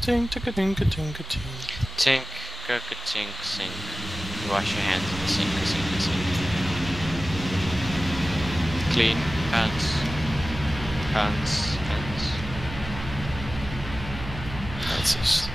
tink, tink, tinka tink. Tink, gurka tink, sink. You wash your hands in the sink, sink, sink. Clean hands. Hands, hands. That's just.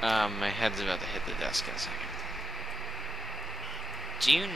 Um, my head's about to hit the desk in a second. Do you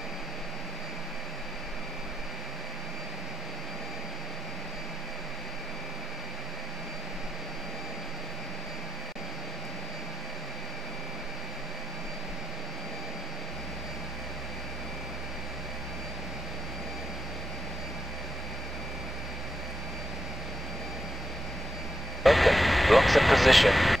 Blocks in position.